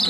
Yeah,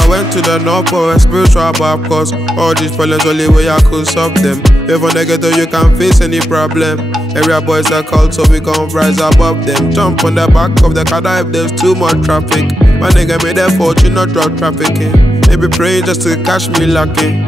I went to the North a spiritual bath Cause all these problems only way I could solve them. If on ghetto you can face any problem. Area boys are called so we can rise above them. Jump on the back of the car if there's too much traffic. My nigga made their fortune not drug trafficking. They be praying just to catch me lucky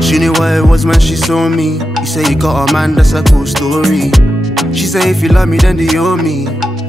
She knew what it was when she saw me You say you got a man, that's a cool story She say if you love me then you owe me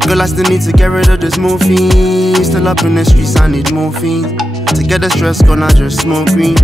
Girl, I still need to get rid of this morphine. Still up in the streets, I need morphine. To get the stress gone, I just smoke green.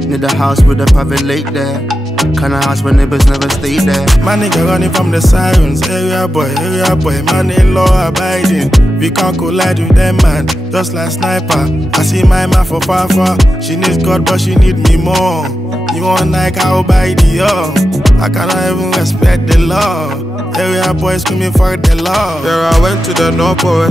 Need a house with a private lake there. Kinda house where neighbors never stay there. My nigga running from the sirens. Area boy, area boy, man in law abiding. We can't collide with them, man. Just like sniper. I see my man for far, far. She needs God, but she need me more. You want like how by the yo. I cannot even respect the law. Area boys screaming for the law. Yeah, I went to the North for a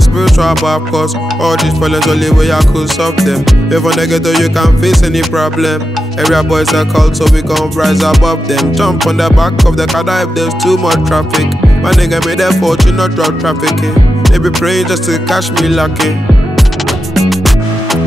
spiritual bath Cause all these problems only way I could solve them. If on ghetto you can face any problem. Area boys are called so we can rise above them. Jump on the back of the car if there's too much traffic. My nigga made their fortune not drug trafficking. They be praying just to catch me lucky.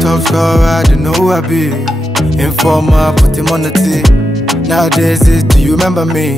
Top score, I don't know who I be Informer, put him on the tee Nowadays, is do you remember me?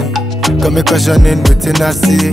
Got me questioning within I see.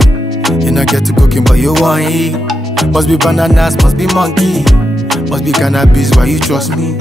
You not get to cooking, but you want eat. Must be bananas, must be monkey. Must be cannabis, why you trust me?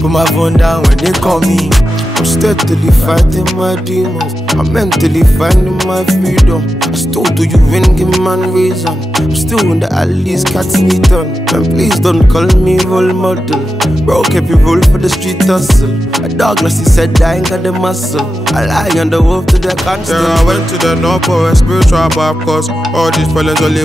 Put my phone down when they call me. I'm steadily fighting my demons. I'm mentally finding my freedom. I still do you win, give man reason. I'm still in the alleys, cats me done. And please don't call me role model. Broke every rule for the street hustle. A Douglas, he said, I ain't got the muscle. I lie on the wolf to the constant. Yeah, I went to the North for a spiritual bath Cause all these problems only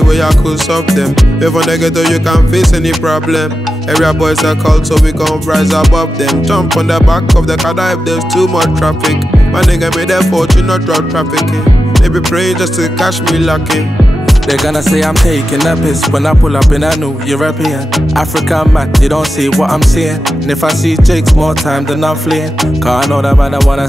way I could solve them If on ghetto you can't face any problem Area boys are called so we can rise above them Jump on the back of the car if there's too much traffic My nigga made their fortune not drug trafficking They be praying just to catch me lucky They're gonna say I'm taking a piss when I pull up in a new European African man, they don't see what I'm seeing. And if I see Jake's more time than I'm fleeing, cause I know that man that wanna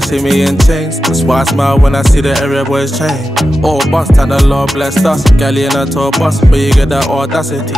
see me in chains. That's why I smile when I see the area boys chain. Oh, bust and the Lord blessed us. Galley in a tour bus, but you get that audacity.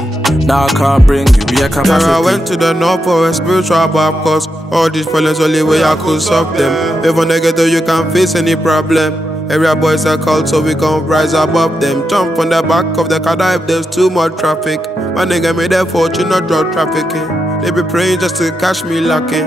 Now I can't bring you real capacity. Yeah, I went to the North for a spiritual bath Cause all these problems only way I could solve them If on ghetto you can face any problem Area boys are called so we can rise above them. Jump on the back of the car if there's too much traffic. My nigga made their fortune not drug trafficking. They be praying just to catch me lucky.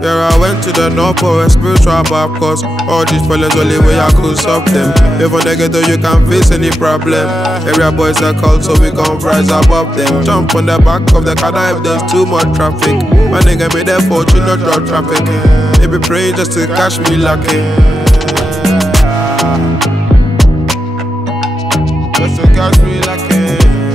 Yeah, I went to the North for a spiritual bath Cause all these fellas only way I could solve them If on ghetto you can face any problem Area boys are called so we can rise above them Jump on the back of the car if there's too much traffic My nigga made their fortune not drug trafficking They be praying just to catch me lucky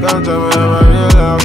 Can't tell me I'm a real